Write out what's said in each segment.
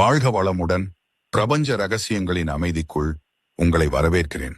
வாழ்க வளமுடன். பிரபஞ்ச ரகசியங்களின் அமைதிக்குள் உங்களை வரவேற்கிறேன்.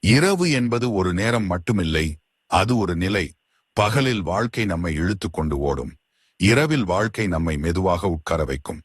இரவு என்பது ஒரு நேரம் மட்டுமில்லை அது ஒரு நிலை. பகலில் வாழ்க்கை நம்மை இழுத்து கொண்டு ஓடும். இரவில் வாழ்க்கை நம்மை மெதுவாக உட்கார வைக்கும்.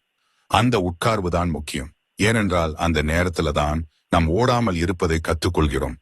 அந்த உட்கார்வு தான் முக்கியம். ஏனென்றால் அந்த நேரத்துல தான் நாம் ஓடாமல் இருப்பதை கற்றுக்கொள்கிறோம்.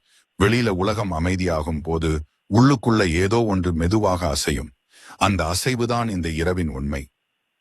வெளியில உலகம் அமைதியாகும் போது உள்ளுக்குள்ள ஏதோ ஒன்று மெதுவாக அசையும். அந்த அசைவுதான் இந்த இரவின் உண்மை.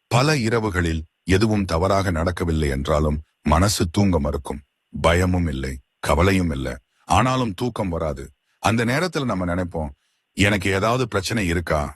பல இரவுகளில் எதுவும் தவறாக நடக்கவில்லை என்றாலும் மனசு தூங்க மறுக்கும். பயமும் இல்லை கவலையும் இல்லை. ஆனாலும் தூக்கம் வராது. அந்த நேரத்துல நம்ம நினைப்போம் எனக்கு ஏதாவது பிரச்சனை இருக்கா?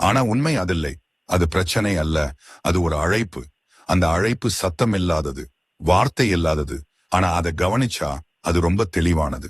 ஆனா உண்மை அதில்லை. அது பிரச்சனை அல்ல. அது ஒரு அழைப்பு. அந்த அழைப்பு சத்தம் இல்லாதது வார்த்தை இல்லாதது. ஆனா அதை கவனிச்சா அது ரொம்ப தெளிவானது.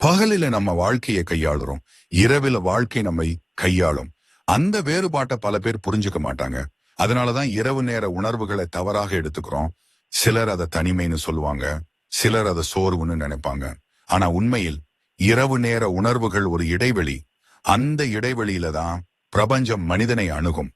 பகலில நம்ம வாழ்க்கையை கையாளுறோம். இரவில வாழ்க்கை நம்மை கையாளும். அந்த வேறுபாட்டை பல பேர் புரிஞ்சுக்க மாட்டாங்க. அதனாலதான் இரவு நேர உணர்வுகளை தவறாக எடுத்துக்கிறோம். சிலர் அதை தனிமைன்னு சொல்லுவாங்க. சிலர் அதை சோர்வுன்னு நினைப்பாங்க. ஆனா உண்மையில் இரவு நேர உணர்வுகள் ஒரு இடைவெளி. அந்த இடைவெளியில தான் பிரபஞ்சம் மனிதனை அணுகும்.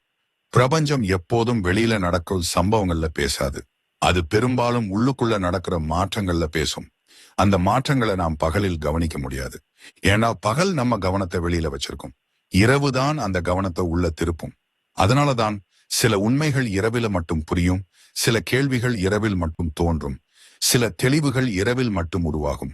பிரபஞ்சம் எப்போதும் வெளியில நடக்கும் சம்பவங்கள்ல பேசாது. அது பெரும்பாலும் உள்ளுக்குள்ள நடக்கிற மாற்றங்கள்ல பேசும். அந்த மாற்றங்களை நாம் பகலில் கவனிக்க முடியாது. ஏன்னா பகல் நம்ம கவனத்தை வெளியில வச்சிருக்கோம். இரவுதான் அந்த கவனத்தை உள்ள திருப்பும். அதனாலதான் சில உண்மைகள் இரவில் மட்டும் புரியும் சில கேள்விகள் இரவில் மட்டும் தோன்றும் சில தெளிவுகள் இரவில் மட்டும் உருவாகும்.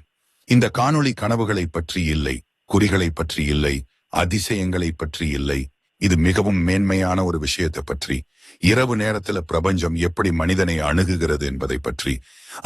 இந்த காணொளி கனவுகளை பற்றி இல்லை குறிகளை பற்றி இல்லை அதிசயங்களை பற்றி இல்லை. இது மிகவும் மேன்மையான ஒரு விஷயத்தை பற்றி இரவு நேரத்துல பிரபஞ்சம் எப்படி மனிதனை அணுகுகிறது என்பதை பற்றி.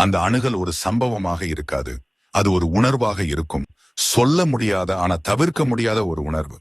அந்த அணுகல் ஒரு சம்பவமாக இருக்காது அது ஒரு உணர்வாக இருக்கும். சொல்ல முடியாத ஆனா தவிர்க்க முடியாத ஒரு உணர்வு.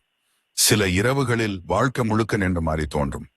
சில இரவுகளில் வாழ்க்கை முழுக்க நின்ற மாதிரி தோன்றும்.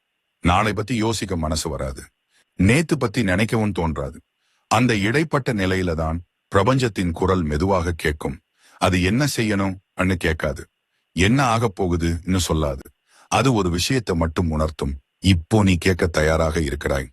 நாளை பத்தி யோசிக்க மனசு வராது. நேத்து பத்தி நினைக்கவும் தோன்றாது. அந்த இடைப்பட்ட நிலையில தான் பிரபஞ்சத்தின் குரல் மெதுவாக கேட்கும். அது என்ன செய்யணும் அன்னு கேட்காது. என்ன ஆக போகுதுன்னு சொல்லாது. அது ஒரு விஷயத்தை மட்டும் உணர்த்தும். இப்போ நீ கேட்க தயாராக இருக்கிறாய்.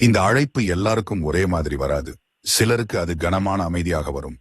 இந்த அழைப்பு எல்லாருக்கும் ஒரே மாதிரி வராது. சிலருக்கு அது கனமான அமைதியாக வரும்.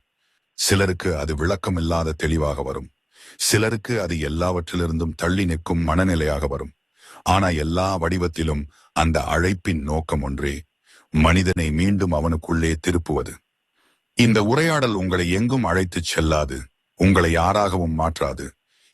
சிலருக்கு அது விளக்கம் இல்லாத தெளிவாக வரும். சிலருக்கு அது எல்லாவற்றிலிருந்தும் தள்ளி நிற்கும் மனநிலையாக வரும். ஆனா எல்லா வடிவத்திலும் அந்த அழைப்பின் நோக்கம் ஒன்றே மனிதனை மீண்டும் அவனுக்குள்ளே திருப்புவது. இந்த உரையாடல் உங்களை எங்கும் அழைத்துச் செல்லாது உங்களை யாராகவும் மாற்றாது.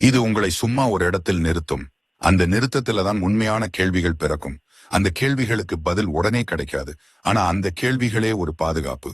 இது உங்களை சும்மா ஒரு இடத்தில் நிறுத்தும். அந்த நிறுத்தத்துல தான் உண்மையான கேள்விகள் பிறக்கும். அந்த கேள்விகளுக்கு பதில் உடனே கிடைக்காது. ஆனா அந்த கேள்விகளே ஒரு பாதுகாப்பு.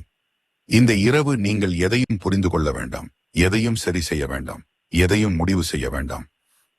இந்த இரவு நீங்கள் எதையும் புரிந்து கொள்ள வேண்டாம். எதையும் சரி செய்ய வேண்டாம். எதையும் முடிவு செய்ய வேண்டாம்.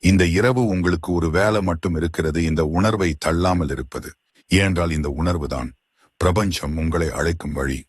இந்த இரவு உங்களுக்கு ஒரு வேலை மட்டும் இருக்கிறது இந்த உணர்வை தள்ளாமல் இருப்பது. ஏனென்றால் இந்த உணர்வு தான் பிரபஞ்சம் உங்களை அழைக்கும் வழி.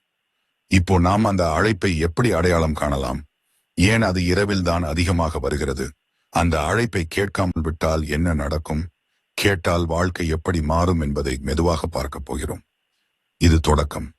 இப்போ நாம் அந்த அழைப்பை எப்படி அடையாளம் காணலாம்? ஏன் அது இரவில் தான் அதிகமாக வருகிறது? அந்த அழைப்பை கேட்காமல் விட்டால் என்ன நடக்கும்? கேட்டால் வாழ்க்கை எப்படி மாறும் என்பதை மெதுவாக பார்க்கப் போகிறோம். இது தொடக்கம்.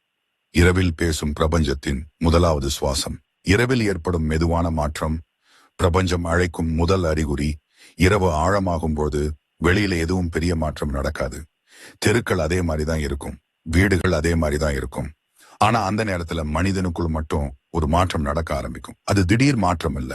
இரவில் பேசும் பிரபஞ்சத்தின் முதலாவது சுவாசம். இரவில் ஏற்படும் மெதுவான மாற்றம் பிரபஞ்சம் அழைக்கும் முதல் அறிகுறி இரவு ஆழமாகும் போது வெளியில எதுவும் பெரிய மாற்றம் நடக்காது. தெருக்கள் அதே மாதிரி தான் இருக்கும். வீடுகள் அதே மாதிரி தான் இருக்கும். ஆனா அந்த நேரத்துல மனிதனுக்குள் மட்டும் ஒரு மாற்றம் நடக்க ஆரம்பிக்கும். அது திடீர் மாற்றம் இல்ல.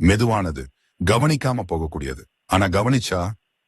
மெதுவானது. கவனிக்காம போகக்கூடியது. ஆனா கவனிச்சா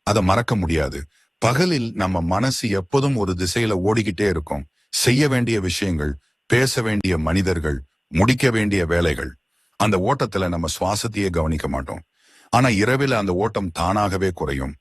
அதை மறக்க முடியாது. பகலில் நம்ம மனசு எப்போதும் ஒரு திசையில ஓடிக்கிட்டே இருக்கும். செய்ய வேண்டிய விஷயங்கள் பேச வேண்டிய மனிதர்கள் முடிக்க வேண்டிய வேலைகள் அந்த ஓட்டத்துல நம்ம சுவாசத்தையே கவனிக்க மாட்டோம். ஆனா இரவில் அந்த ஓட்டம் தானாகவே குறையும்.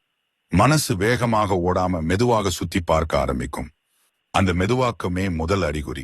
மனசு வேகமாக ஓடாம மெதுவாக சுத்தி பார்க்க ஆரம்பிக்கும். அந்த மெதுவாக்கமே முதல் அறிகுறி.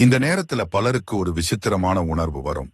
இந்த நேரத்துல பலருக்கு ஒரு விசித்திரமான உணர்வு வரும்.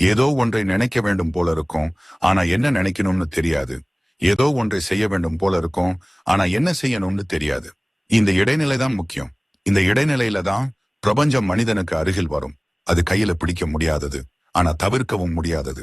ஏதோ ஒன்றை நினைக்க வேண்டும் போல இருக்கும். ஆனா என்ன நினைக்கணும்னு தெரியாது. ஏதோ ஒன்றை செய்ய வேண்டும் போல இருக்கும். ஆனா என்ன செய்யணும்னு தெரியாது. இந்த இடைநிலை தான் முக்கியம். இந்த இடைநிலையில தான் பிரபஞ்சம் மனிதனுக்கு அருகில் வரும். அது கையில பிடிக்க முடியாதது. ஆனா தவிர்க்கவும் முடியாதது.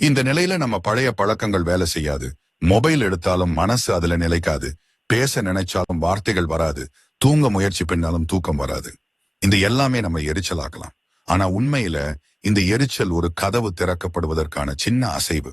இந்த நிலையில நம்ம பழைய பழக்கங்கள் வேலை செய்யாது. மொபைல் எடுத்தாலும் மனசு அதுல நிலைக்காது. பேச நினைச்சாலும் வார்த்தைகள் வராது. தூங்க முயற்சி பண்ணாலும் தூக்கம் வராது. இந்த எல்லாமே நம்ம எரிச்சலாக்கலாம். ஆனா உண்மையில இந்த எரிச்சல் ஒரு கதவு திறக்கப்படுவதற்கான சின்ன அசைவு.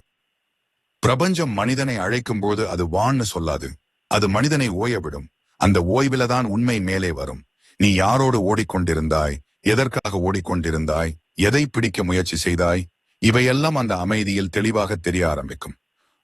பிரபஞ்சம் மனிதனை அழைக்கும் போது அது வான்னு சொல்லாது. அது மனிதனை ஓயவிடும் அந்த ஓய்வில தான் உண்மை மேலே வரும். நீ யாரோடு ஓடிக்கொண்டிருந்தாய்? எதற்காக ஓடிக்கொண்டிருந்தாய்? எதை பிடிக்க முயற்சி செய்தாய்? இவையெல்லாம் அந்த அமைதியில் தெளிவாக தெரிய ஆரம்பிக்கும்.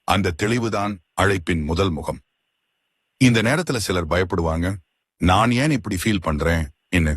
அந்த தெளிவுதான் அழைப்பின் முதல் முகம். இந்த நேரத்துல சிலர் பயப்படுவாங்க நான் ஏன் இப்படி ஃபீல் பண்றேன்? என்ன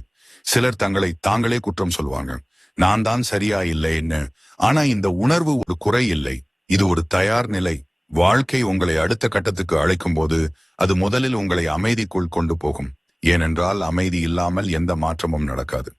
சிலர் தங்களை தாங்களே குற்றம் சொல்லுவாங்க நான் தான் சரியா இல்லைன்னு ஆனா இந்த உணர்வு ஒரு குறை இல்லை. இது ஒரு தயார் நிலை. வாழ்க்கை உங்களை அடுத்த கட்டத்துக்கு அழைக்கும் போது அது முதலில் உங்களை அமைதிக்குள் கொண்டு போகும். ஏனென்றால் அமைதி இல்லாமல் எந்த மாற்றமும் நடக்காது.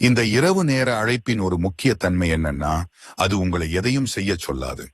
இந்த இரவு நேர அழைப்பின் ஒரு முக்கிய தன்மை என்னன்னா அது உங்களை எதையும் செய்ய சொல்லாது.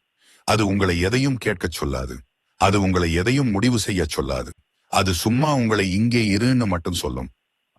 அது உங்களை எதையும் கேட்க சொல்லாது. அது உங்களை எதையும் முடிவு செய்ய சொல்லாது. அது சும்மா உங்களை இங்கே இருன்னு மட்டும் சொல்லும்.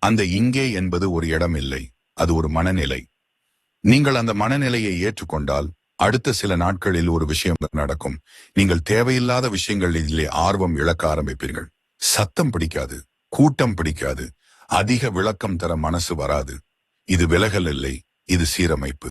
அந்த இங்கே என்பது ஒரு இடம் இல்லை. அது ஒரு மனநிலை. நீங்கள் அந்த மனநிலையை ஏற்றுக்கொண்டால் அடுத்த சில நாட்களில் ஒரு விஷயம் நடக்கும். நீங்கள் தேவையில்லாத விஷயங்கள் இதிலே ஆர்வம் இழக்க ஆரம்பிப்பீர்கள். சத்தம் பிடிக்காது. கூட்டம் பிடிக்காது. அதிக விளக்கம் தர மனசு வராது. இது விலகல் இல்லை இது சீரமைப்பு.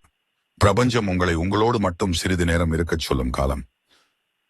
பிரபஞ்சம் உங்களை உங்களோடு மட்டும் சிறிது நேரம் இருக்கச் சொல்லும் காலம்.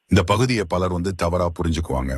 இந்த பகுதியை பலர் வந்து தவறா புரிஞ்சுக்குவாங்க.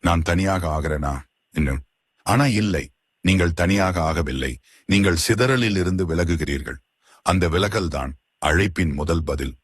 நான் தனியாக ஆகிறேனா? இன்னும் ஆனா இல்லை நீங்கள் தனியாக ஆகவில்லை. நீங்கள் சிதறலில் இருந்து விலகுகிறீர்கள். அந்த விலகல் தான் அழைப்பின் முதல் பதில்.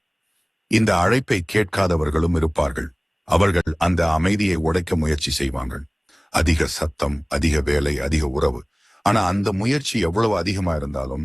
இந்த அழைப்பை கேட்காதவர்களும் இருப்பார்கள். அவர்கள் அந்த அமைதியை உடைக்க முயற்சி செய்வார்கள். அதிக சத்தம் அதிக வேலை அதிக உறவு ஆனா அந்த முயற்சி எவ்வளவு அதிகமா இருந்தாலும்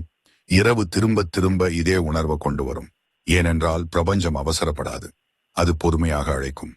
இரவு திரும்ப திரும்ப இதே உணர்வை கொண்டு வரும். ஏனென்றால் பிரபஞ்சம் அவசரப்படாது. அது பொறுமையாக அழைக்கும்.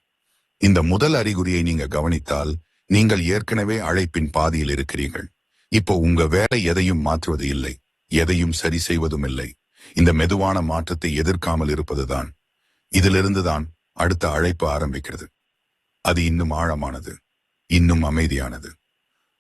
இந்த முதல் அறிகுறியை நீங்க கவனித்தால் நீங்கள் ஏற்கனவே அழைப்பின் பாதியில் இருக்கிறீர்கள். இப்போ உங்க வேலை எதையும் மாற்றுவது இல்லை. எதையும் சரி செய்வதும் இல்லை. இந்த மெதுவான மாற்றத்தை எதிர்க்காமல் இருப்பதுதான் இதிலிருந்துதான் அடுத்த அழைப்பு ஆரம்பிக்கிறது. அது இன்னும் ஆழமானது. இன்னும் அமைதியானது.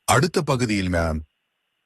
அடுத்த பகுதியில் மேம்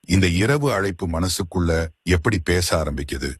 இந்த இரவு அழைப்பு மனசுக்குள்ள எப்படி பேச ஆரம்பிக்குது?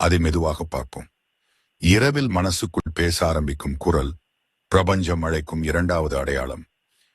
அதை மெதுவாக பார்ப்போம். இரவில் மனசுக்குள் பேச ஆரம்பிக்கும் குரல் பிரபஞ்சம் அழைக்கும் இரண்டாவது அடையாளம்.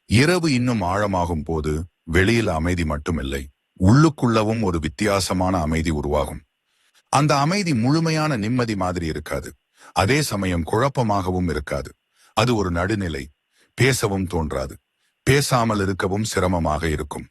இரவு இன்னும் ஆழமாகும் போது வெளியில் அமைதி மட்டுமில்லை உள்ளுக்குள்ளவும் ஒரு வித்தியாசமான அமைதி உருவாகும். அந்த அமைதி முழுமையான நிம்மதி மாதிரி இருக்காது. அதே சமயம் குழப்பமாகவும் இருக்காது. அது ஒரு நடுநிலை பேசவும் தோன்றாது. பேசாமல் இருக்கவும் சிரமமாக இருக்கும்.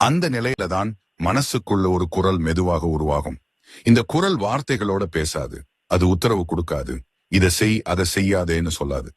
அந்த நிலையில தான் மனசுக்குள்ள ஒரு குரல் மெதுவாக உருவாகும். இந்த குரல் வார்த்தைகளோட பேசாது. அது உத்தரவு கொடுக்காது. இதை செய் அதை செய்யாதேன்னு சொல்லாது.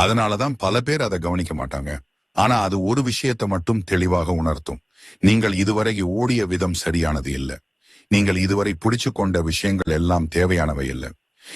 அதனாலதான் பல பேர் அதை கவனிக்க மாட்டாங்க. ஆனா அது ஒரு விஷயத்தை மட்டும் தெளிவாக உணர்த்தும். நீங்கள் இதுவரை ஓடிய விதம் சரியானது இல்லை. நீங்கள் இதுவரை பிடிச்சு கொண்ட விஷயங்கள் எல்லாம் தேவையானவை இல்லை.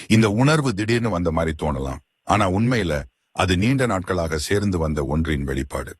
இந்த உணர்வு திடீர்னு வந்த மாதிரி தோணலாம். ஆனா உண்மையில அது நீண்ட நாட்களாக சேர்ந்து வந்த ஒன்றின் வெளிப்பாடு.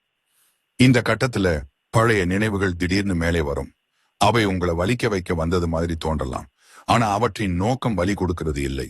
இந்த கட்டத்துல பழைய நினைவுகள் திடீர்னு மேலே வரும். அவை உங்களை வலிக்க வைக்க வந்தது மாதிரி தோன்றலாம். ஆனா அவற்றின் நோக்கம் வலி கொடுக்கிறது இல்லை.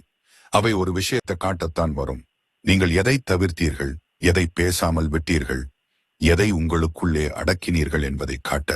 அவை ஒரு விஷயத்தை காட்டத்தான் வரும். நீங்கள் எதை தவிர்த்தீர்கள்? எதை பேசாமல் விட்டீர்கள்? எதை உங்களுக்குள்ளே அடக்கினீர்கள் என்பதை காட்ட.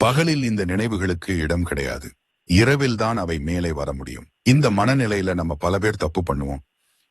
பகலில் இந்த நினைவுகளுக்கு இடம் கிடையாது. இரவில் தான் அவை மேலே வர முடியும். இந்த மனநிலையில நம்ம பல பேர் தப்பு பண்ணுவோம்.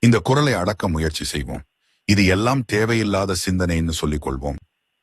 இந்த குரலை அடக்க முயற்சி செய்வோம். இது எல்லாம் தேவையில்லாத சிந்தனைன்னு சொல்லிக் கொள்வோம்.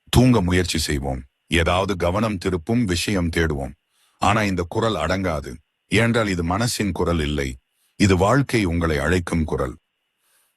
தூங்க முயற்சி செய்வோம். ஏதாவது கவனம் திருப்பும் விஷயம் தேடுவோம். ஆனா இந்த குரல் அடங்காது. ஏனென்றால் இது மனசின் குரல் இல்லை. இது வாழ்க்கை உங்களை அழைக்கும் குரல்.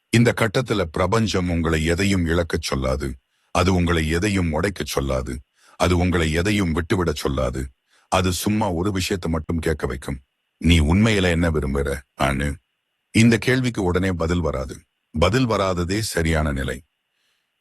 இந்த கட்டத்துல பிரபஞ்சம் உங்களை எதையும் இழக்கச் சொல்லாது. அது உங்களை எதையும் உடைக்கச் சொல்லாது. அது உங்களை எதையும் விட்டுவிடச் சொல்லாது. அது சும்மா ஒரு விஷயத்தை மட்டும் கேட்க வைக்கும். நீ உண்மையில என்ன விரும்புற ஆனு இந்த கேள்விக்கு உடனே பதில் வராது. பதில் வராததே சரியான நிலை.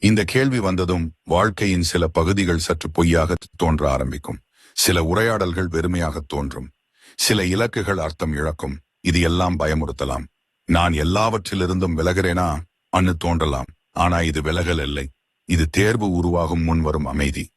இந்த கேள்வி வந்ததும் வாழ்க்கையின் சில பகுதிகள் சற்று பொய்யாக தோன்ற ஆரம்பிக்கும். சில உரையாடல்கள் வெறுமையாக தோன்றும். சில இலக்குகள் அர்த்தம் இழக்கும். இது எல்லாம் பயமுறுத்தலாம். நான் எல்லாவற்றிலிருந்தும் விலகிறேனா? அன்னு தோன்றலாம். ஆனா இது விலகல் இல்லை. இது தேர்வு உருவாகும் முன் வரும் அமைதி.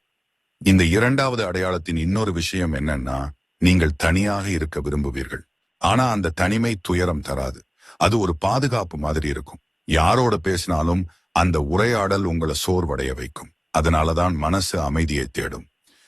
இந்த இரண்டாவது அடையாளத்தின் இன்னொரு விஷயம் என்னன்னா நீங்கள் தனியாக இருக்க விரும்புவீர்கள். ஆனா அந்த தனிமை துயரம் தராது. அது ஒரு பாதுகாப்பு மாதிரி இருக்கும். யாரோட பேசினாலும் அந்த உரையாடல் உங்களை சோர்வடைய வைக்கும். அதனாலதான் மனசு அமைதியை தேடும்.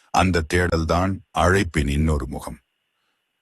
அந்த தேடல் தான் அழைப்பின் இன்னொரு முகம்.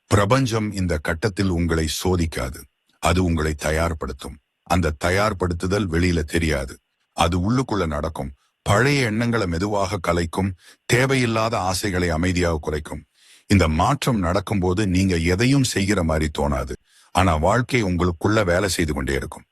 பிரபஞ்சம் இந்த கட்டத்தில் உங்களை சோதிக்காது. அது உங்களை தயார்படுத்தும். அந்த தயார்படுத்துதல் வெளியில தெரியாது. அது உள்ளுக்குள்ள நடக்கும். பழைய எண்ணங்களை மெதுவாக கலைக்கும். தேவையில்லாத ஆசைகளை அமைதியாக குறைக்கும். இந்த மாற்றம் நடக்கும்போது நீங்க எதையும் செய்கிற மாதிரி தோணாது. ஆனா வாழ்க்கை உங்களுக்குள்ள வேலை செய்து கொண்டே இருக்கும்.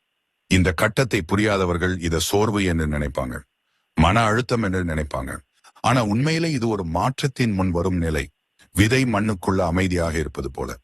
இந்த கட்டத்தை புரியாதவர்கள் இத சோர்வு என்று நினைப்பாங்க. மன அழுத்தம் என்று நினைப்பாங்க. ஆனா உண்மையிலே இது ஒரு மாற்றத்தின் முன் வரும் நிலை. விதை மண்ணுக்குள்ள அமைதியாக இருப்பது போல.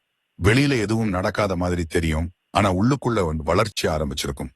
வெளியில எதுவும் நடக்காத மாதிரி தெரியும். ஆனா உள்ளுக்குள்ள வளர்ச்சி ஆரம்பிச்சிருக்கும்.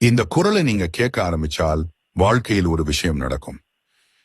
இந்த குரலை நீங்க கேட்க ஆரம்பிச்சால் வாழ்க்கையில் ஒரு விஷயம் நடக்கும்.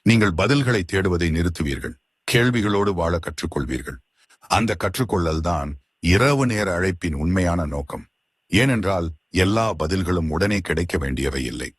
நீங்கள் பதில்களை தேடுவதை நிறுத்துவீர்கள். கேள்விகளோடு வாழ கற்றுக்கொள்வீர்கள். அந்த கற்றுக்கொள்ளல் தான் இரவு நேர அழைப்பின் உண்மையான நோக்கம். ஏனென்றால் எல்லா பதில்களும் உடனே கிடைக்க வேண்டியவை இல்லை.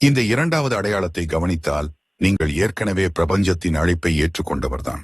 இந்த இரண்டாவது அடையாளத்தை கவனித்தால் நீங்கள் ஏற்கனவே பிரபஞ்சத்தின் அழைப்பை ஏற்றுக்கொண்டவர்தான்.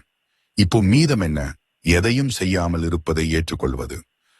இப்போ மீதம் என்ன? எதையும் செய்யாமல் இருப்பதை ஏற்றுக்கொள்வது.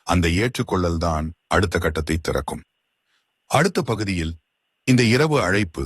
அந்த ஏற்றுக்கொள்ளல் தான் அடுத்த கட்டத்தை திறக்கும். அடுத்த பகுதியில் இந்த இரவு அழைப்பு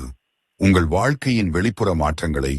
உங்கள் வாழ்க்கையின் வெளிப்புற மாற்றங்களை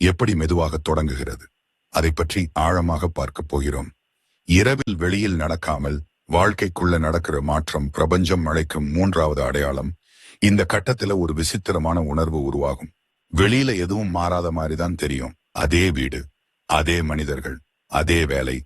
எப்படி மெதுவாக தொடங்குகிறது? அதை பற்றி ஆழமாக பார்க்கப் போகிறோம். இரவில் வெளியில் நடக்காமல் வாழ்க்கைக்குள்ள நடக்கிற மாற்றம் பிரபஞ்சம் அழைக்கும் மூன்றாவது அடையாளம் இந்த கட்டத்துல ஒரு விசித்திரமான உணர்வு உருவாகும். வெளியில எதுவும் மாறாத மாதிரி தான் தெரியும். அதே வீடு அதே மனிதர்கள் அதே வேலை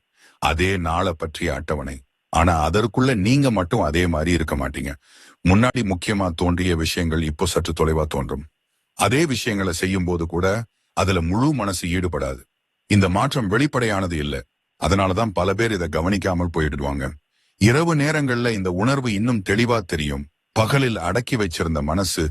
அதே நாளை பற்றிய அட்டவணை. ஆனா அதற்குள்ள நீங்க மட்டும் அதே மாதிரி இருக்க மாட்டீங்க. முன்னாடி முக்கியமா தோன்றிய விஷயங்கள் இப்போ சற்று தொலைவா தோன்றும். அதே விஷயங்களை செய்யும் போது கூட அதுல முழு மனசு ஈடுபடாது. இந்த மாற்றம் வெளிப்படையானது இல்ல. அதனாலதான் பல பேர் இதை கவனிக்காமல் போயிடுவாங்க. இரவு நேரங்கள்ல இந்த உணர்வு இன்னும் தெளிவா தெரியும். பகலில் அடக்கி வச்சிருந்த மனசு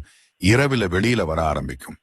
இரவில வெளியில வர ஆரம்பிக்கும்.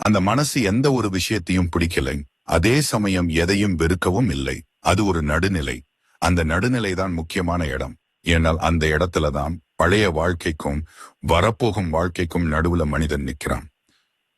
அந்த மனசு எந்த ஒரு விஷயத்தையும் பிடிக்கலை. அதே சமயம் எதையும் வெறுக்கவும் இல்லை. அது ஒரு நடுநிலை. அந்த நடுநிலை தான் முக்கியமான இடம். ஏனால் அந்த இடத்துல தான் பழைய வாழ்க்கைக்கும் வரப்போகும் வாழ்க்கைக்கும் நடுவுல மனிதன் நிக்கிறான்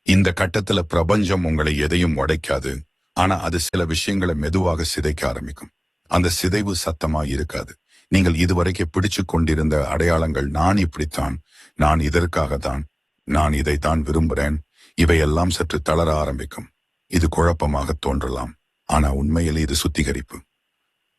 இந்த கட்டத்துல பிரபஞ்சம் உங்களை எதையும் உடைக்காது. ஆனா அது சில விஷயங்களை மெதுவாக சிதைக்க ஆரம்பிக்கும். அந்த சிதைவு சத்தமா இருக்காது. நீங்கள் இதுவரைக்கு பிடிச்சு கொண்டிருந்த அடையாளங்கள் நான் இப்படித்தான் நான் இதற்காக தான் நான் இதைத்தான் விரும்புறேன் இவையெல்லாம் சற்று தளர ஆரம்பிக்கும். இது குழப்பமாக தோன்றலாம். ஆனா உண்மையில் இது சுத்திகரிப்பு.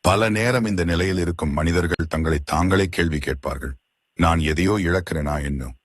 பல நேரம் இந்த நிலையில் இருக்கும் மனிதர்கள் தங்களை தாங்களே கேள்வி கேட்பார்கள். நான் எதையோ இழக்கிறேனா என்னும்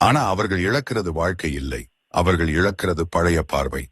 ஆனா அவர்கள் இழக்கிறது வாழ்க்கை இல்லை. அவர்கள் இழக்கிறது பழைய பார்வை.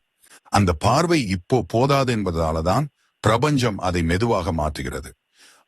அந்த பார்வை இப்போ போதாது என்பதாலதான் பிரபஞ்சம் அதை மெதுவாக மாற்றுகிறது.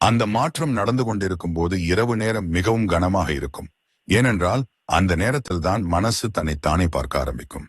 அந்த மாற்றம் நடந்து கொண்டிருக்கும் போது இரவு நேரம் மிகவும் கனமாக இருக்கும். ஏனென்றால் அந்த நேரத்தில் தான் மனசு தன்னை தானே பார்க்க ஆரம்பிக்கும்.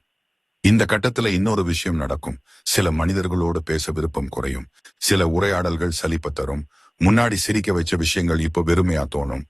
இந்த கட்டத்துல இன்னொரு விஷயம் நடக்கும். சில மனிதர்களோடு பேச விருப்பம் குறையும். சில உரையாடல்கள் சலிப்பு தரும். முன்னாடி சிரிக்க வச்ச விஷயங்கள் இப்ப வெறுமையா தோணும்.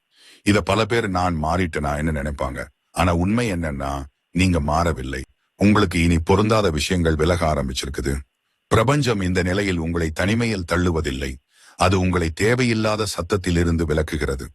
இத பல பேர் நான் மாறிட்டேனா என்ன நினைப்பாங்க? ஆனா உண்மை என்னன்னா நீங்க மாறவில்லை. உங்களுக்கு இனி பொருந்தாத விஷயங்கள் விலக ஆரம்பிச்சிருக்குது. பிரபஞ்சம் இந்த நிலையில் உங்களை தனிமையில் தள்ளுவதில்லை. அது உங்களை தேவையில்லாத சத்தத்திலிருந்து விலக்குகிறது.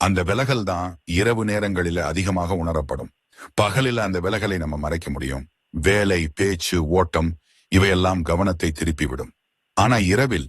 அந்த விலகல் தான் இரவு நேரங்களில அதிகமாக உணரப்படும். பகலில் அந்த விலகலை நம்ம மறைக்க முடியும். வேலை பேச்சு ஓட்டம் இவையெல்லாம் கவனத்தை திருப்பிவிடும். ஆனா இரவில்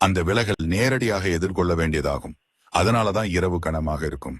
அந்த விலகல் நேரடியாக எதிர்கொள்ள வேண்டியதாகும். அதனாலதான் இரவு கனமாக இருக்கும்.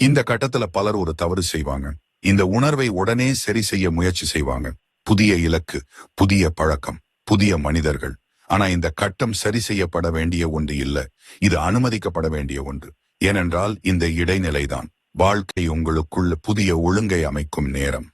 இந்த கட்டத்துல பலர் ஒரு தவறு செய்வாங்க. இந்த உணர்வை உடனே சரி செய்ய முயற்சி செய்வாங்க. புதிய இலக்கு புதிய பழக்கம் புதிய மனிதர்கள். ஆனா இந்த கட்டம் சரி செய்யப்பட வேண்டிய ஒன்று இல்ல. இது அனுமதிக்கப்பட வேண்டிய ஒன்று. ஏனென்றால் இந்த இடைநிலைதான். வாழ்க்கை உங்களுக்குள்ள புதிய ஒழுங்கை அமைக்கும் நேரம்.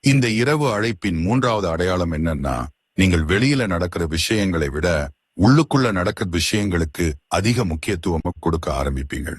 இந்த இரவு அழைப்பின் மூன்றாவது அடையாளம் என்னன்னா நீங்கள் வெளியில நடக்கிற விஷயங்களை விட உள்ளுக்குள்ள நடக்கிற விஷயங்களுக்கு அதிக முக்கியத்துவம் கொடுக்க ஆரம்பிப்பீங்கள்.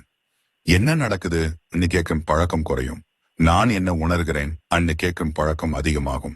என்ன நடக்குது? கேட்கும் பழக்கம் குறையும். நான் என்ன உணர்கிறேன்? அன்னு கேட்கும் பழக்கம் அதிகமாகும்.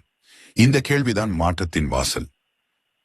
இந்த கேள்விதான் மாற்றத்தின் வாசல்.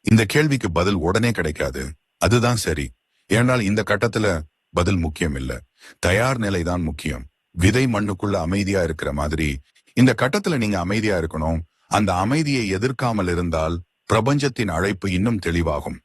இந்த கேள்விக்கு பதில் உடனே கிடைக்காது. அதுதான் சரி. ஏனால் இந்த கட்டத்துல பதில் முக்கியம் இல்ல. தயார் நிலைதான் முக்கியம். விதை மண்ணுக்குள்ள அமைதியா இருக்கிற மாதிரி இந்த கட்டத்துல நீங்க அமைதியா இருக்கணும். அந்த அமைதியை எதிர்க்காமல் இருந்தால் பிரபஞ்சத்தின் அழைப்பு இன்னும் தெளிவாகும்.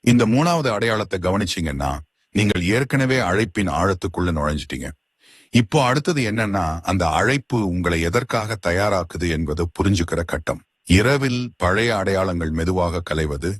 இந்த மூணாவது அடையாளத்தை கவனிச்சீங்கன்னா நீங்கள் ஏற்கனவே அழைப்பின் ஆழத்துக்குள்ள நுழைஞ்சிட்டீங்க. இப்போ அடுத்தது என்னன்னா அந்த அழைப்பு உங்களை எதற்காக தயாராக்குது என்பது புரிஞ்சுக்கிற கட்டம். இரவில் பழைய அடையாளங்கள் மெதுவாக கலைவது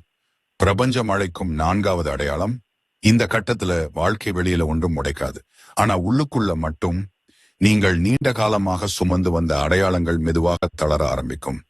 பிரபஞ்சம் அழைக்கும் நான்காவது அடையாளம் இந்த கட்டத்துல வாழ்க்கை வெளியில ஒன்றும் உடைக்காது. ஆனா உள்ளுக்குள்ள மட்டும் நீங்கள் நீண்ட காலமாக சுமந்து வந்த அடையாளங்கள் மெதுவாக தளர ஆரம்பிக்கும்.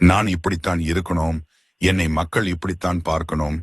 நான் இப்படித்தான் இருக்கணும் என்னை மக்கள் இப்படித்தான் பார்க்கணும்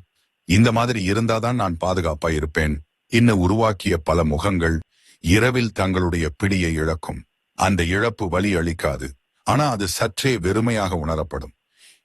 இந்த மாதிரி இருந்தாதான் நான் பாதுகாப்பா இருப்பேன் இன்னும் உருவாக்கிய பல முகங்கள் இரவில் தங்களுடைய பிடியை இழக்கும். அந்த இழப்பு வலி அளிக்காது. ஆனா அது சற்றே வெறுமையாக உணரப்படும்.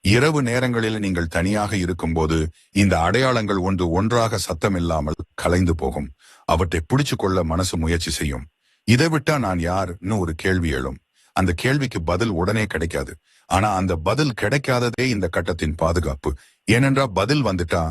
இரவு நேரங்களில் நீங்கள் தனியாக இருக்கும்போது இந்த அடையாளங்கள் ஒன்று ஒன்றாக சத்தமில்லாமல் கலைந்து போகும். அவற்றை பிடிச்சு கொள்ள மனசு முயற்சி செய்யும். இதை விட்டா நான் யார்னு ஒரு கேள்வி எழும். அந்த கேள்விக்கு பதில் உடனே கிடைக்காது. ஆனா அந்த பதில் கிடைக்காததே இந்த கட்டத்தின் பாதுகாப்பு. ஏனென்றா பதில் வந்துட்டா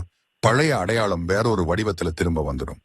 பழைய அடையாளம் வேறொரு வடிவத்துல திரும்ப வந்துடும்.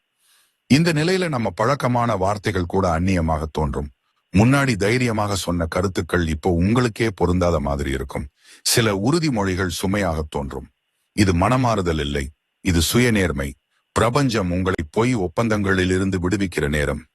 இந்த நிலையில நம்ம பழக்கமான வார்த்தைகள் கூட அந்நியமாக தோன்றும். முன்னாடி தைரியமாக சொன்ன கருத்துக்கள் இப்போ உங்களுக்கே பொருந்தாத மாதிரி இருக்கும். சில உறுதிமொழிகள் சுமையாக தோன்றும். இது மனமாறுதல் இல்லை. இது சுயநேர்மை. பிரபஞ்சம் உங்களை பொய் ஒப்பந்தங்களில் இருந்து விடுவிக்கிற நேரம்.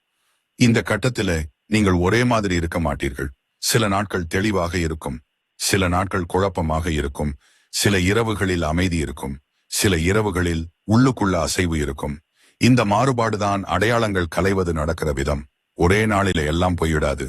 இந்த கட்டத்தில நீங்கள் ஒரே மாதிரி இருக்க மாட்டீர்கள். சில நாட்கள் தெளிவாக இருக்கும். சில நாட்கள் குழப்பமாக இருக்கும். சில இரவுகளில் அமைதி இருக்கும். சில இரவுகளில் உள்ளுக்குள்ள அசைவு இருக்கும். இந்த மாறுபாடுதான் அடையாளங்கள் கலைவது நடக்கிற விதம். ஒரே நாளில எல்லாம் போயிடாது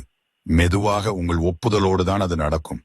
மெதுவாக உங்கள் ஒப்புதலோடு தான் அது நடக்கும்.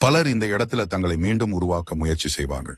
பலர் இந்த இடத்துல தங்களை மீண்டும் உருவாக்க முயற்சி செய்வாங்க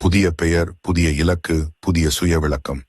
புதிய பெயர் புதிய இலக்கு புதிய சுய விளக்கம்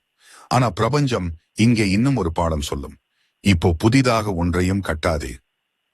ஆனா பிரபஞ்சம் இங்கே இன்னும் ஒரு பாடம் சொல்லும். இப்போ புதிதாக ஒன்றையும் கட்டாதே.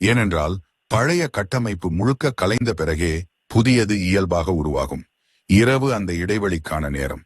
ஏனென்றால் பழைய கட்டமைப்பு முழுக்க கலைந்த பிறகே புதியது இயல்பாக உருவாகும். இரவு அந்த இடைவெளிக்கான நேரம்.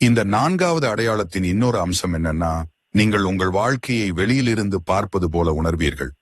இந்த நான்காவது அடையாளத்தின் இன்னொரு அம்சம் என்னன்னா நீங்கள் உங்கள் வாழ்க்கையை வெளியிலிருந்து பார்ப்பது போல உணர்வீர்கள்.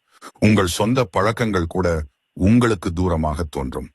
உங்கள் சொந்த பழக்கங்கள் கூட உங்களுக்கு தூரமாக தோன்றும்.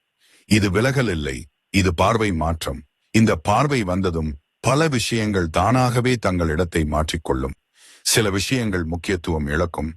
இது விலகல் இல்லை இது பார்வை மாற்றம். இந்த பார்வை வந்ததும் பல விஷயங்கள் தானாகவே தங்கள் இடத்தை மாற்றிக்கொள்ளும். சில விஷயங்கள் முக்கியத்துவம் இழக்கும்.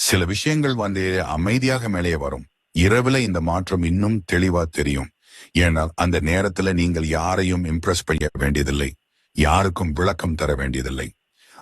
சில விஷயங்கள் வந்து அமைதியாக மேலே வரும். இரவுல இந்த மாற்றம் இன்னும் தெளிவா தெரியும். ஏனால் அந்த நேரத்துல நீங்கள் யாரையும் இம்ப்ரெஸ் பண்ண வேண்டியதில்லை. யாருக்கும் விளக்கம் தர வேண்டியதில்லை.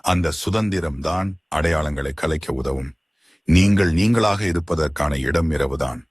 அந்த சுதந்திரம் தான் அடையாளங்களை கலைக்க உதவும். நீங்கள் நீங்களாக இருப்பதற்கான இடம் இரவுதான்.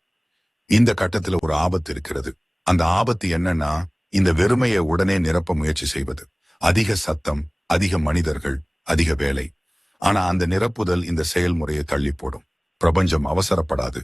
இந்த கட்டத்துல ஒரு ஆபத்து இருக்கிறது. அந்த ஆபத்து என்னன்னா இந்த வெறுமையை உடனே நிரப்ப முயற்சி செய்வது. அதிக சத்தம் அதிக மனிதர்கள் அதிக வேலை. ஆனா அந்த நிரப்புதல் இந்த செயல்முறையை தள்ளி போடும் பிரபஞ்சம் அவசரப்படாது.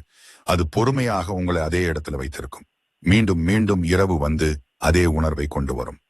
அது பொறுமையாக உங்களை அதே இடத்துல வைத்திருக்கும். மீண்டும் மீண்டும் இரவு வந்து அதே உணர்வை கொண்டு வரும்.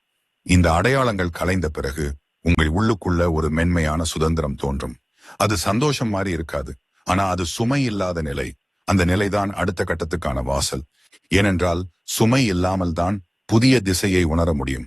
இந்த அடையாளங்கள் கலைந்த பிறகு உங்கள் உள்ளுக்குள்ள ஒரு மென்மையான சுதந்திரம் தோன்றும். அது சந்தோஷம் மாதிரி இருக்காது. ஆனா அது சுமை இல்லாத நிலை. அந்த நிலைதான் அடுத்த கட்டத்துக்கான வாசல். ஏனென்றால் சுமை இல்லாமல் தான் புதிய திசையை உணர முடியும்.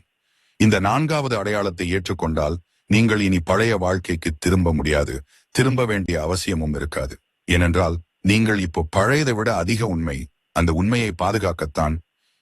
இந்த நான்காவது அடையாளத்தை ஏற்றுக்கொண்டால் நீங்கள் இனி பழைய வாழ்க்கைக்கு திரும்ப முடியாது. திரும்ப வேண்டிய அவசியமும் இருக்காது. ஏனென்றால் நீங்கள் இப்போ பழையதை விட அதிக உண்மை. அந்த உண்மையை பாதுகாக்கத்தான்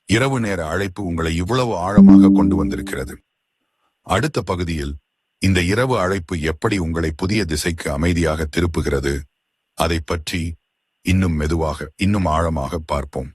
இரவு நேர அழைப்பு உங்களை இவ்வளவு ஆழமாக கொண்டு வந்திருக்கிறது. அடுத்த பகுதியில் இந்த இரவு அழைப்பு எப்படி உங்களை புதிய திசைக்கு அமைதியாக திருப்புகிறது? அதை பற்றி இன்னும் மெதுவாக இன்னும் ஆழமாக பார்ப்போம்.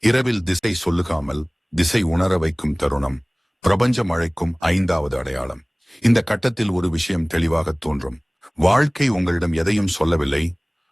இரவில் திசை சொல்லுகாமல் திசை உணர வைக்கும் தருணம் பிரபஞ்சம் அழைக்கும் ஐந்தாவது அடையாளம். இந்த கட்டத்தில் ஒரு விஷயம் தெளிவாக தோன்றும். வாழ்க்கை உங்களிடம் எதையும் சொல்லவில்லை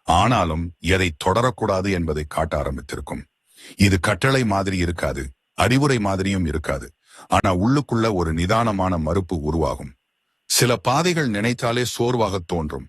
ஆனாலும் எதை தொடரக்கூடாது என்பதை காட்ட ஆரம்பித்திருக்கும். இது கட்டளை மாதிரி இருக்காது அறிவுரை மாதிரியும் இருக்காது. ஆனா உள்ளுக்குள்ள ஒரு நிதானமான மறுப்பு உருவாகும். சில பாதைகள் நினைத்தாலே சோர்வாக தோன்றும்.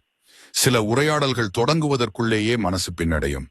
சில உரையாடல்கள் தொடங்குவதற்குள்ளேயே மனசு பின்னடையும்.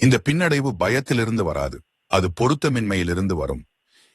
இந்த பின்னடைவு பயத்திலிருந்து வராது. அது பொருத்தமின்மையிலிருந்து வரும்.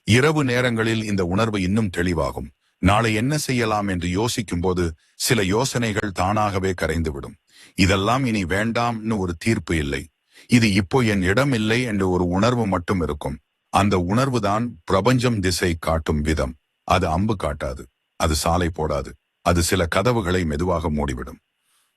இரவு நேரங்களில் இந்த உணர்வு இன்னும் தெளிவாகும். நாளை என்ன செய்யலாம் என்று யோசிக்கும் போது சில யோசனைகள் தானாகவே கரைந்துவிடும். இதெல்லாம் இனி வேண்டாம்னு ஒரு தீர்ப்பு இல்லை. இது இப்போ என் இடம் இல்லை என்ற ஒரு உணர்வு மட்டும் இருக்கும். அந்த உணர்வு தான் பிரபஞ்சம் திசை காட்டும் விதம். அது அம்பு காட்டாது. அது சாலை போடாது. அது சில கதவுகளை மெதுவாக மூடிவிடும்.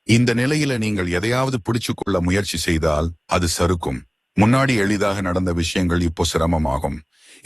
இந்த நிலையில நீங்கள் எதையாவது பிடிச்சு கொள்ள முயற்சி செய்தால் அது சறுக்கும் முன்னாடி எளிதாக நடந்த விஷயங்கள் இப்போ சிரமமாகும்.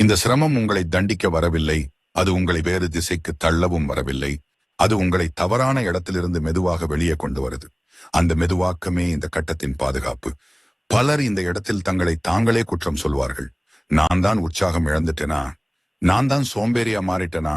இந்த சிரமம் உங்களை தண்டிக்க வரவில்லை. அது உங்களை வேறு திசைக்கு தள்ளவும் வரவில்லை. அது உங்களை தவறான இடத்திலிருந்து மெதுவாக வெளியே கொண்டு வருது. அந்த மெதுவாக்கமே இந்த கட்டத்தின் பாதுகாப்பு. பலர் இந்த இடத்தில் தங்களை தாங்களே குற்றம் சொல்வார்கள். நான் தான் உற்சாகம் இழந்துட்டேனா? நான் தான் சோம்பேறியா மாறிட்டேனா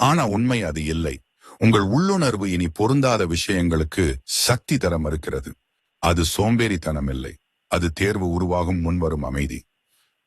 ஆனா உண்மை அது இல்லை. உங்கள் உள்ளுணர்வு இனி பொருந்தாத விஷயங்களுக்கு சக்தி தர மறுக்கிறது. அது சோம்பேறித்தனம் இல்லை. அது தேர்வு உருவாகும் முன்வரும் அமைதி.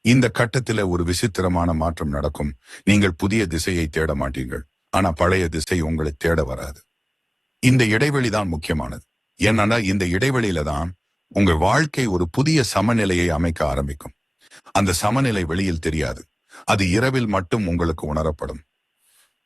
இந்த கட்டத்தில ஒரு விசித்திரமான மாற்றம் நடக்கும். நீங்கள் புதிய திசையை தேட மாட்டீர்கள். ஆனா பழைய திசை உங்களை தேட வராது. இந்த இடைவெளி தான் முக்கியமானது. என்னன்னா இந்த இடைவெளியில தான் உங்கள் வாழ்க்கை ஒரு புதிய சமநிலையை அமைக்க ஆரம்பிக்கும். அந்த சமநிலை வெளியில் தெரியாது. அது இரவில் மட்டும் உங்களுக்கு உணரப்படும்.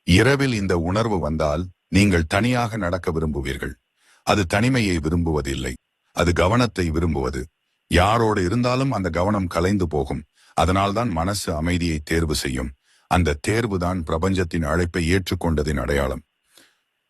இரவில் இந்த உணர்வு வந்தால் நீங்கள் தனியாக நடக்க விரும்புவீர்கள். அது தனிமையை விரும்புவதில்லை. அது கவனத்தை விரும்புவது. யாரோடு இருந்தாலும் அந்த கவனம் கலைந்து போகும். அதனால்தான் மனசு அமைதியை தேர்வு செய்யும். அந்த தேர்வு தான் பிரபஞ்சத்தின் அழைப்பை ஏற்றுக்கொண்டதின் அடையாளம்.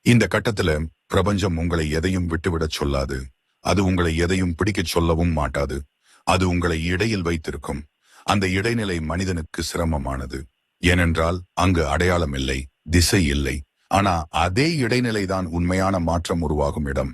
இந்த கட்டத்துல பிரபஞ்சம் உங்களை எதையும் விட்டுவிடச் சொல்லாது. அது உங்களை எதையும் பிடிக்கச் சொல்லவும் மாட்டாது. அது உங்களை இடையில் வைத்திருக்கும். அந்த இடைநிலை மனிதனுக்கு சிரமமானது. ஏனென்றால் அங்கு அடையாளம் இல்லை. திசை இல்லை ஆனா அதே இடைநிலைதான் உண்மையான மாற்றம் உருவாகும் இடம்.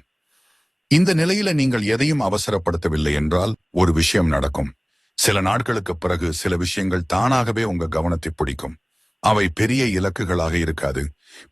இந்த நிலையில நீங்கள் எதையும் அவசரப்படுத்தவில்லை என்றால் ஒரு விஷயம் நடக்கும். சில நாட்களுக்கு பிறகு சில விஷயங்கள் தானாகவே உங்க கவனத்தை பிடிக்கும். அவை பெரிய இலக்குகளாக இருக்காது.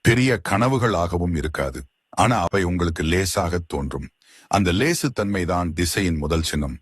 பெரிய கனவுகளாகவும் இருக்காது. ஆனா அவை உங்களுக்கு லேசாக தோன்றும். அந்த லேசு தன்மைதான் திசையின் முதல் சின்னம்.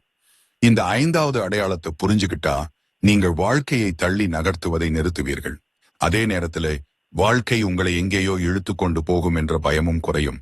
இந்த ஐந்தாவது அடையாளத்தை புரிஞ்சுகிட்டா நீங்கள் வாழ்க்கையை தள்ளி நகர்த்துவதை நிறுத்துவீர்கள். அதே நேரத்திலே வாழ்க்கை உங்களை எங்கேயோ இழுத்து கொண்டு போகும் என்ற பயமும் குறையும்.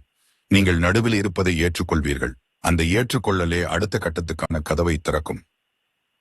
நீங்கள் நடுவில் இருப்பதை ஏற்றுக்கொள்வீர்கள். அந்த ஏற்றுக்கொள்ளலே அடுத்த கட்டத்துக்கான கதவை திறக்கும்.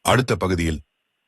அடுத்த பகுதியில்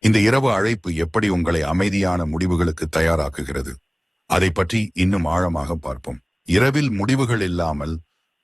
இந்த இரவு அழைப்பு எப்படி உங்களை அமைதியான முடிவுகளுக்கு தயாராக்குகிறது? அதை பற்றி இன்னும் ஆழமாக பார்ப்போம். இரவில் முடிவுகள் இல்லாமல்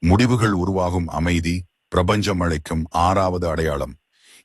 முடிவுகள் உருவாகும் அமைதி பிரபஞ்சம் அழைக்கும் ஆறாவது அடையாளம்.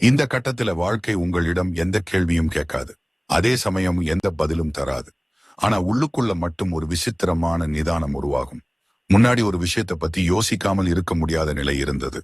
இந்த கட்டத்துல வாழ்க்கை உங்களிடம் எந்த கேள்வியும் கேட்காது. அதே சமயம் எந்த பதிலும் தராது. ஆனா உள்ளுக்குள்ள மட்டும் ஒரு விசித்திரமான நிதானம் உருவாகும். முன்னாடி ஒரு விஷயத்தை பத்தி யோசிக்காமல் இருக்க முடியாத நிலை இருந்தது.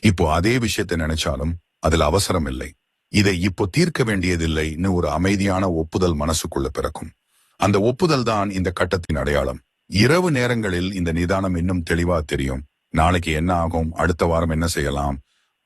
இப்போ அதே விஷயத்தை நினைச்சாலும் அதுல அவசரம் இல்லை. இதை இப்போ தீர்க்க வேண்டியதில்லைன்னு ஒரு அமைதியான ஒப்புதல் மனசுக்குள்ள பிறக்கும். அந்த ஒப்புதல் தான் இந்த கட்டத்தின் அடையாளம். இரவு நேரங்களில் இந்த நிதானம் இன்னும் தெளிவா தெரியும். நாளைக்கு என்ன ஆகும்? அடுத்த வாரம் என்ன செய்யலாம்?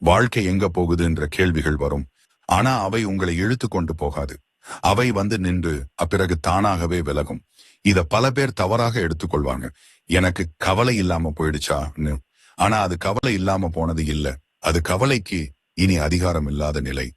வாழ்க்கை எங்க போகுது என்ற கேள்விகள் வரும். ஆனா அவை உங்களை இழுத்து கொண்டு போகாது. அவை வந்து நின்று அப்பிறகு தானாகவே விலகும். இத பல பேர் தவறாக எடுத்துக்கொள்வாங்க. எனக்கு கவலை இல்லாம போயிடுச்சான்னு ஆனா அது கவலை இல்லாம போனது இல்ல. அது கவலைக்கு இனி அதிகாரம் இல்லாத நிலை.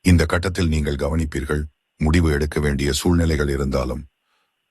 இந்த கட்டத்தில் நீங்கள் கவனிப்பீர்கள். முடிவு எடுக்க வேண்டிய சூழ்நிலைகள் இருந்தாலும்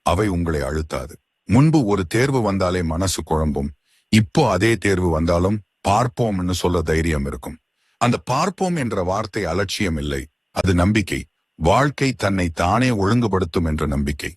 அவை உங்களை அழுத்தாது. முன்பு ஒரு தேர்வு வந்தாலே மனசு குழம்பும். இப்போ அதே தேர்வு வந்தாலும் பார்ப்போம்னு சொல்ல தைரியம் இருக்கும். அந்த பார்ப்போம் என்ற வார்த்தை அலட்சியம் இல்லை. அது நம்பிக்கை. வாழ்க்கை தன்னை தானே ஒழுங்குபடுத்தும் என்ற நம்பிக்கை.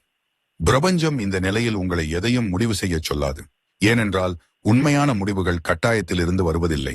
பிரபஞ்சம் இந்த நிலையில் உங்களை எதையும் முடிவு செய்ய சொல்லாது. ஏனென்றால் உண்மையான முடிவுகள் கட்டாயத்தில் இருந்து வருவதில்லை.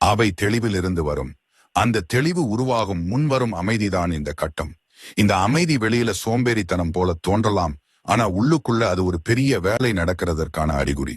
அவை தெளிவில் இருந்து வரும். அந்த தெளிவு உருவாகும் முன்வரும் அமைதிதான் இந்த கட்டம். இந்த அமைதி வெளியில சோம்பேறித்தனம் போல தோன்றலாம். ஆனா உள்ளுக்குள்ள அது ஒரு பெரிய வேலை நடக்கிறதற்கான அறிகுறி.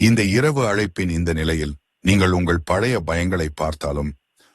இந்த இரவு அழைப்பின் இந்த நிலையில் நீங்கள் உங்கள் பழைய பயங்களை பார்த்தாலும்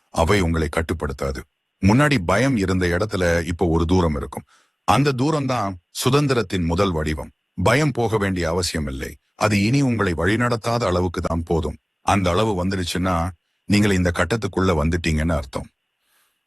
அவை உங்களை கட்டுப்படுத்தாது. முன்னாடி பயம் இருந்த இடத்துல இப்போ ஒரு தூரம் இருக்கும். அந்த தூரம் தான் சுதந்திரத்தின் முதல் வடிவம். பயம் போக வேண்டிய அவசியம் இல்லை. அது இனி உங்களை வழிநடத்தாத அளவுக்கு தான் போதும். அந்த அளவு வந்துடுச்சுன்னா நீங்கள் இந்த கட்டத்துக்குள்ள வந்துட்டீங்கன்னு அர்த்தம்.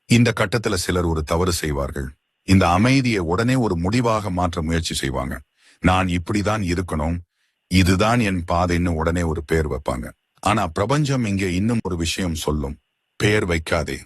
இந்த கட்டத்துல சிலர் ஒரு தவறு செய்வார்கள். இந்த அமைதியை உடனே ஒரு முடிவாக மாற்ற முயற்சி செய்வாங்க. நான் இப்படிதான் இருக்கணும். இதுதான் என் பாதைன்னு உடனே ஒரு பேர் வைப்பாங்க. ஆனா பிரபஞ்சம் இங்கே இன்னும் ஒரு விஷயம் சொல்லும். பெயர் வைக்காதே.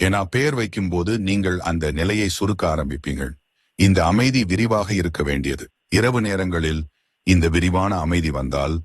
ஏன்னா பெயர் வைக்கும்போது நீங்கள் அந்த நிலையை சுருக்க ஆரம்பிப்பீங்கள் இந்த அமைதி விரிவாக இருக்க வேண்டியது. இரவு நேரங்களில் இந்த விரிவான அமைதி வந்தால்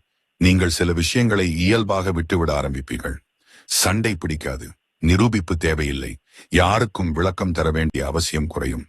நீங்கள் சில விஷயங்களை இயல்பாக விட்டுவிட ஆரம்பிப்பீர்கள். சண்டை பிடிக்காது. நிரூபிப்பு தேவையில்லை. யாருக்கும் விளக்கம் தர வேண்டிய அவசியம் குறையும்.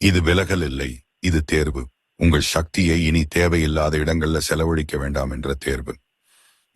இது விலகல் இல்லை. இது தேர்வு. உங்கள் சக்தியை இனி தேவையில்லாத இடங்கள்ல செலவழிக்க வேண்டாம் என்ற தேர்வு.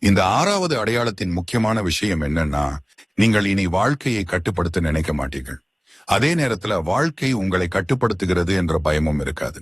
இந்த ஆறாவது அடையாளத்தின் முக்கியமான விஷயம் என்னன்னா நீங்கள் இனி வாழ்க்கையை கட்டுப்படுத்த நினைக்க மாட்டீர்கள். அதே நேரத்துல வாழ்க்கை உங்களை கட்டுப்படுத்துகிறது என்ற பயமும் இருக்காது.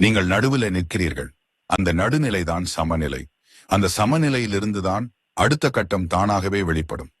நீங்கள் நடுவில் நிற்கிறீர்கள். அந்த நடுநிலை தான் சமநிலை. அந்த சமநிலையிலிருந்து தான் அடுத்த கட்டம் தானாகவே வெளிப்படும்.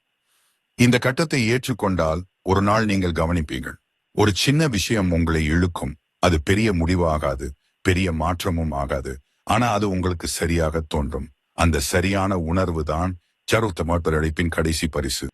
இந்த கட்டத்தை ஏற்றுக்கொண்டால் ஒரு நாள் நீங்கள் கவனிப்பீர்கள். ஒரு சின்ன விஷயம் உங்களை இழுக்கும். அது பெரிய முடிவாகாது. பெரிய மாற்றமும் ஆகாது. ஆனா அது உங்களுக்கு சரியாக தோன்றும். அந்த சரியான உணர்வு தான் சருத்த மாட்டர் அழைப்பின் கடைசி பரிசு.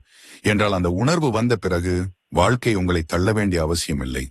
என்றால் அந்த உணர்வு வந்த பிறகு வாழ்க்கை உங்களை தள்ள வேண்டிய அவசியம் இல்லை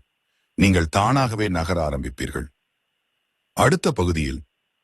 நீங்கள் தானாகவே நகர ஆரம்பிப்பீர்கள். அடுத்த பகுதியில்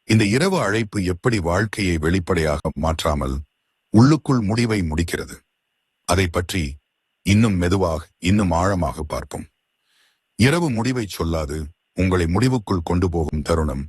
இந்த இரவு அழைப்பு எப்படி வாழ்க்கையை வெளிப்படையாக மாற்றாமல் உள்ளுக்குள் முடிவை முடிக்கிறது? அதை பற்றி இன்னும் மெதுவாக இன்னும் ஆழமாக பார்ப்போம். இரவு முடிவை சொல்லாது உங்களை முடிவுக்குள் கொண்டு போகும் தருணம்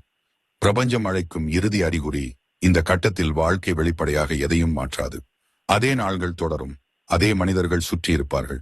பிரபஞ்சம் அழைக்கும் இறுதி அறிகுறி இந்த கட்டத்தில் வாழ்க்கை வெளிப்படையாக எதையும் மாற்றாது. அதே நாள்கள் தொடரும் அதே மனிதர்கள் சுற்றி இருப்பார்கள்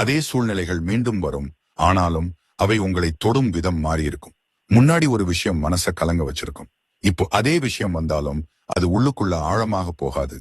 அதே சூழ்நிலைகள் மீண்டும் வரும் ஆனாலும் அவை உங்களை தொடும் விதம் மாறியிருக்கும். முன்னாடி ஒரு விஷயம் மனசை கலங்க வச்சிருக்கும். இப்போ அதே விஷயம் வந்தாலும் அது உள்ளுக்குள்ள ஆழமாக போகாது.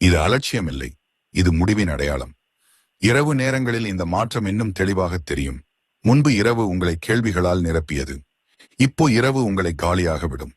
இது அலட்சியம் இல்லை இது முடிவின் அடையாளம். இரவு நேரங்களில் இந்த மாற்றம் இன்னும் தெளிவாக தெரியும். முன்பு இரவு உங்களை கேள்விகளால் நிரப்பியது. இப்போ இரவு உங்களை காலியாக விடும்.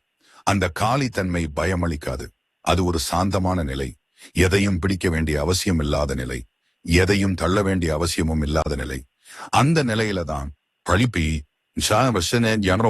அந்த காலி தன்மை பயமளிக்காது. அது ஒரு சாந்தமான நிலை. எதையும் பிடிக்க வேண்டிய அவசியம் இல்லாத நிலை. எதையும் தள்ள வேண்டிய அவசியமும் இல்லாத நிலை. அந்த நிலையில தான் பழிப்பி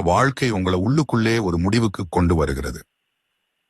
வாழ்க்கை உங்களை உள்ளுக்குள்ளே ஒரு முடிவுக்கு கொண்டு வருகிறது.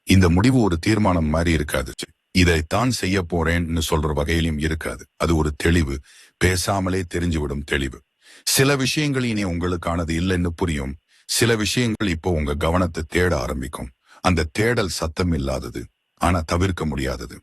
இந்த முடிவு ஒரு தீர்மானம் மாதிரி இருக்காது. இதைத்தான் செய்ய போறேன்னு சொல்ற வகையிலும் இருக்காது. அது ஒரு தெளிவு. பேசாமலே தெரிஞ்சுவிடும் தெளிவு. சில விஷயங்கள் இனி உங்களுக்கானது இல்லைன்னு புரியும். சில விஷயங்கள் இப்போ உங்க கவனத்தை தேட ஆரம்பிக்கும். அந்த தேடல் சத்தம் இல்லாதது ஆனா தவிர்க்க முடியாதது.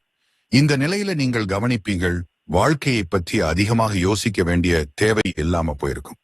இந்த நிலையில நீங்கள் கவனிப்பீங்கள் வாழ்க்கையை பற்றி அதிகமாக யோசிக்க வேண்டிய தேவை இல்லாம போயிருக்கும்.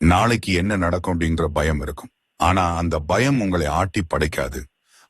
நாளைக்கு என்ன நடக்கும் அப்படிங்கிற பயம் இருக்கும். ஆனா அந்த பயம் உங்களை ஆட்டி படைக்காது.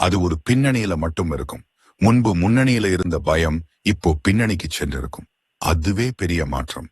அது ஒரு பின்னணியில மட்டும் இருக்கும். முன்பு முன்னணியில இருந்த பயம் இப்போ பின்னணிக்கு சென்றிருக்கும். அதுவே பெரிய மாற்றம்.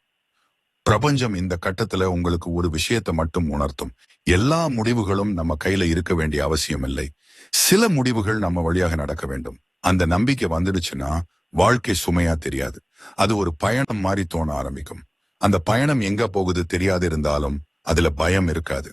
பிரபஞ்சம் இந்த கட்டத்துல உங்களுக்கு ஒரு விஷயத்தை மட்டும் உணர்த்தும். எல்லா முடிவுகளும் நம்ம கையில இருக்க வேண்டிய அவசியம் இல்லை. சில முடிவுகள் நம்ம வழியாக நடக்க வேண்டும். அந்த நம்பிக்கை வந்துடுச்சுன்னா வாழ்க்கை சுமையா தெரியாது. அது ஒரு பயணம் மாதிரி தோண ஆரம்பிக்கும். அந்த பயணம் எங்க போகுது தெரியாது இருந்தாலும் அதுல பயம் இருக்காது.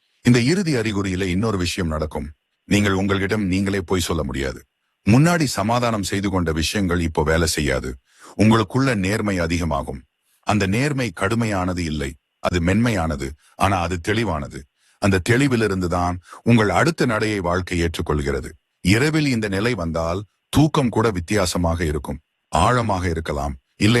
இந்த இறுதி அறிகுறியில இன்னொரு விஷயம் நடக்கும். நீங்கள் உங்களிடம் நீங்களே போய் சொல்ல முடியாது. முன்னாடி சமாதானம் செய்து கொண்ட விஷயங்கள் இப்போ வேலை செய்யாது. உங்களுக்குள்ள நேர்மை அதிகமாகும். அந்த நேர்மை கடுமையானது இல்லை. அது மென்மையானது. ஆனா அது தெளிவானது. அந்த தெளிவிலிருந்து தான் உங்கள் அடுத்த நடையை வாழ்க்கை ஏற்றுக்கொள்கிறது. இரவில் இந்த நிலை வந்தால் தூக்கம் கூட வித்தியாசமாக இருக்கும். ஆழமாக இருக்கலாம். இல்லை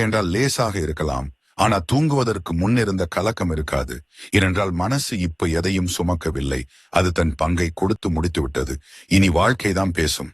என்றால் லேசாக இருக்கலாம். ஆனா தூங்குவதற்கு முன் இருந்த கலக்கம் இருக்காது. ஏனென்றால் மனசு இப்ப எதையும் சுமக்கவில்லை. அது தன் பங்கை கொடுத்து முடித்து விட்டது இனி வாழ்க்கைதான் பேசும்.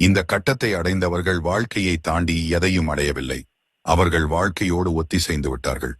இந்த கட்டத்தை அடைந்தவர்கள் வாழ்க்கையை தாண்டி எதையும் அடையவில்லை. அவர்கள் வாழ்க்கையோடு ஒத்திசைந்து விட்டார்கள்.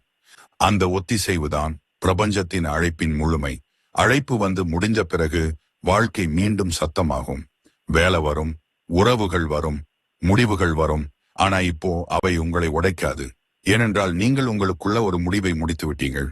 அந்த ஒத்திசைவுதான் பிரபஞ்சத்தின் அழைப்பின் முழுமை. அழைப்பு வந்து முடிஞ்ச பிறகு வாழ்க்கை மீண்டும் சத்தமாகும். வேலை வரும் உறவுகள் வரும் முடிவுகள் வரும். ஆனா இப்போ அவை உங்களை உடைக்காது. ஏனென்றால் நீங்கள் உங்களுக்குள்ள ஒரு முடிவை முடித்து விட்டீங்கள்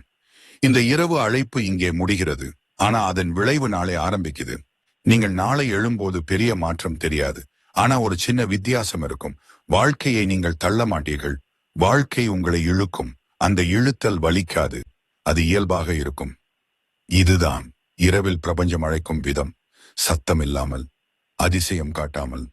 இந்த இரவு அழைப்பு இங்கே முடிகிறது. ஆனா அதன் விளைவு நாளை ஆரம்பிக்குது. நீங்கள் நாளை எழும்போது பெரிய மாற்றம் தெரியாது. ஆனா ஒரு சின்ன வித்தியாசம் இருக்கும். வாழ்க்கையை நீங்கள் தள்ள மாட்டீர்கள் வாழ்க்கை உங்களை இழுக்கும். அந்த இழுத்தல் வலிக்காது. அது இயல்பாக இருக்கும். இதுதான் இரவில் பிரபஞ்சம் அழைக்கும் விதம். சத்தம் இல்லாமல் அதிசயம் காட்டாமல்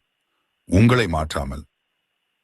உங்களை மாற்றாமல்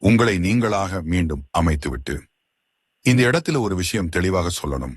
உங்களை நீங்களாக மீண்டும் அமைத்துவிட்டு. இந்த இடத்துல ஒரு விஷயம் தெளிவாக சொல்லணும்.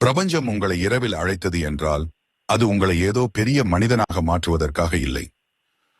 பிரபஞ்சம் உங்களை இரவில் அழைத்தது என்றால் அது உங்களை ஏதோ பெரிய மனிதனாக மாற்றுவதற்காக இல்லை.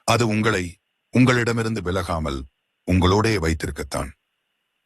அது உங்களை உங்களிடமிருந்து விலகாமல் உங்களோடே வைத்திருக்கத்தான்.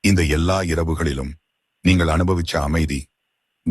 இந்த எல்லா இரவுகளிலும் நீங்கள் அனுபவிச்ச அமைதி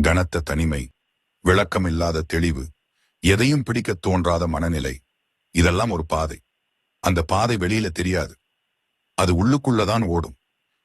கனத்த தனிமை விளக்கமில்லாத தெளிவு எதையும் பிடிக்க தோன்றாத மனநிலை இதெல்லாம் ஒரு பாதை. அந்த பாதை வெளியில தெரியாது. அது உள்ளுக்குள்ளதான் ஓடும்.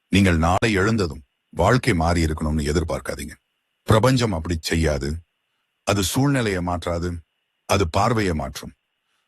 நீங்கள் நாளை எழுந்ததும் வாழ்க்கை மாறி இருக்கணும்னு எதிர்பார்க்காதீங்க. பிரபஞ்சம் அப்படி செய்யாது. அது சூழ்நிலையை மாற்றாது. அது பார்வையை மாற்றும்.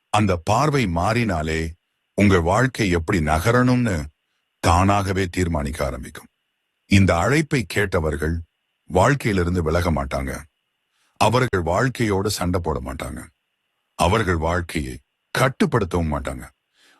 அந்த பார்வை மாறினாலே உங்கள் வாழ்க்கை எப்படி நகரணும்னு தானாகவே தீர்மானிக்க ஆரம்பிக்கும். இந்த அழைப்பை கேட்டவர்கள் வாழ்க்கையிலிருந்து விலக மாட்டாங்க. அவர்கள் வாழ்க்கையோட சண்டை போட மாட்டாங்க. அவர்கள் வாழ்க்கையை கட்டுப்படுத்தவும் மாட்டாங்க.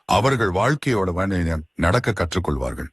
அவர்கள் வாழ்க்கையோட நடக்க கற்றுக்கொள்வார்கள்.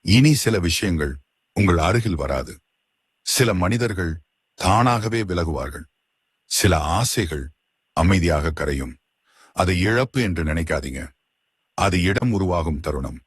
இனி சில விஷயங்கள் உங்கள் அருகில் வராது. சில மனிதர்கள் தானாகவே விலகுவார்கள். சில ஆசைகள் அமைதியாக கரையும். அதை இழப்பு என்று நினைக்காதீங்க. அது இடம் உருவாகும் தருணம்.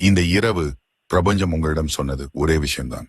இந்த இரவு பிரபஞ்சம் உங்களிடம் சொன்னது ஒரே விஷயம்தான்.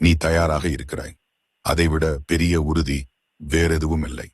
நீ தயாராக இருக்கிறாய். அதைவிட பெரிய உறுதி வேறெதுவும் இல்லை.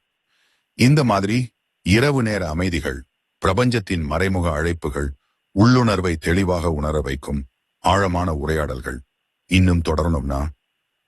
இந்த மாதிரி இரவு நேர அமைதிகள் பிரபஞ்சத்தின் மறைமுக அழைப்புகள் உள்ளுணர்வை தெளிவாக உணர வைக்கும் ஆழமான உரையாடல்கள் இன்னும் தொடரணும்னா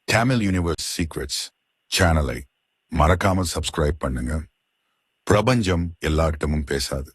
தமிழ் யூனிவர்ஸ் சீக்ரெட்ஸ் சேனலை மறக்காமல் சப்ஸ்கிரைப் பண்ணுங்க. பிரபஞ்சம் எல்லார்கிட்டமும் பேசாது.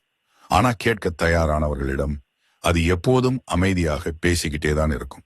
ஆனா கேட்க தயாரானவர்களிடம் அது எப்போதும் அமைதியாக பேசிக்கிட்டே தான் இருக்கும்.